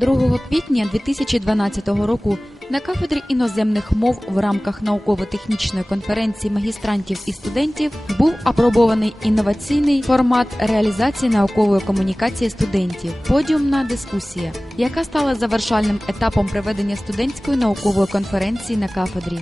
2 квітня 2012 року на кафедрі іноземних мов в рамках науково-технічної конференції магістрантів і студентів був апробований інноваційний формат реалізації наукової комунікації студентів подіумна дискусія, яка стала завершальним етапом проведення студентської наукової конференції на кафедрі.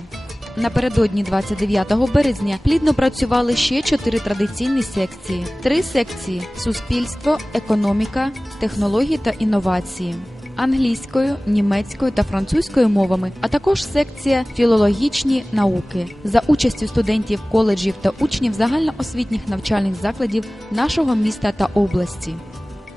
Напередодні 29 березня плідно працювали ще чотири традиційні секції: три секції суспільство, економіка, технології та інновації. Англійською, німецькою та французькою мовами, а також секція філологічні науки за участю студентів коледжів та учнів загальноосвітніх навчальних закладів нашого міста та області.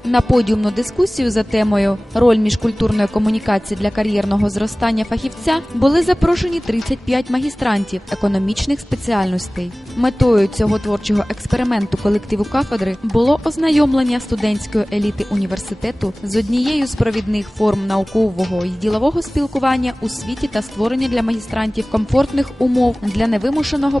На подіумну дискусію за темою Роль міжкультурної комунікації для кар'єрного зростання фахівця були запрошені 35 магістрантів економічних спеціальностей. Метою цього творчого експерименту колективу кафедри було ознайомлення студентської еліти університету з однією з провідних форм наукового і ділового спілкування у світі та створення для магістрантів комфортних умов для невимушеного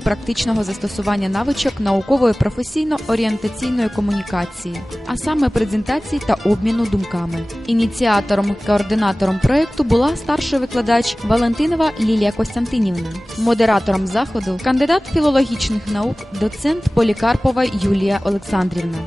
практичного застосування навичок наукової професійно-орієнтаційної комунікації, а саме презентації та обміну думками. Ініціатором координатором проекту була старший викладач Валентинова Лілія Костянтинівна, модератором заходу кандидат філологічних наук, доцент Полікарпова Юлія Олександрівна.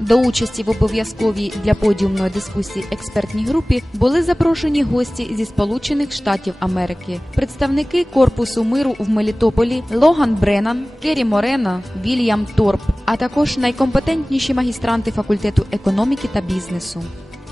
До участі в обов'язковій для подіумної дискусії експертній групі були запрошені гості зі Сполучених Штатів Америки, представники корпусу миру в Мелітополі Логан Бреннан, Керрі Морена, Вільям Торп, а також найкомпетентніші магістранти факультету економіки та бізнесу.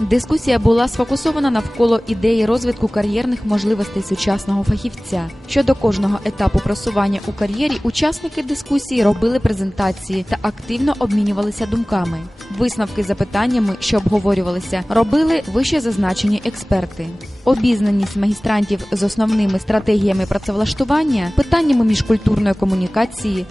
Дискусія була сфокусована навколо ідеї розвитку кар'єрних можливостей сучасного фахівця. Щодо кожного етапу просування у кар'єрі, учасники дискусії робили презентації та активно обмінювалися думками. Висновки за питаннями, що обговорювалися, робили вище зазначені експерти. Обізнаність магістрантів з основними стратегіями працевлаштування, питаннями міжкультурної комунікації,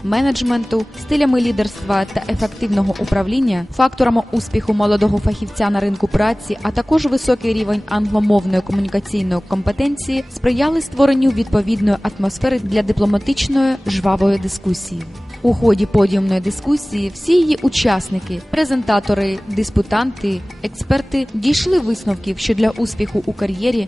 менеджменту, стилями лідерства та ефективного управління, факторами успіху молодого фахівця на ринку праці, а також високий рівень англомовної комунікаційної компетенції сприяли створенню відповідної атмосфери для дипломатичної жвавої дискусії. У ході подіумної дискусії всі її учасники, презентатори, диспутанти, експерти дійшли висновків, що для успіху у кар'єрі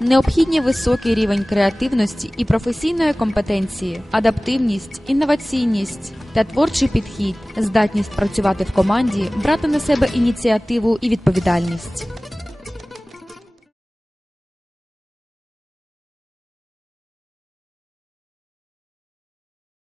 необхідні високий рівень креативності і професійної компетенції, адаптивність, інноваційність та творчий підхід, здатність працювати в команді, брати на себе ініціативу і відповідальність.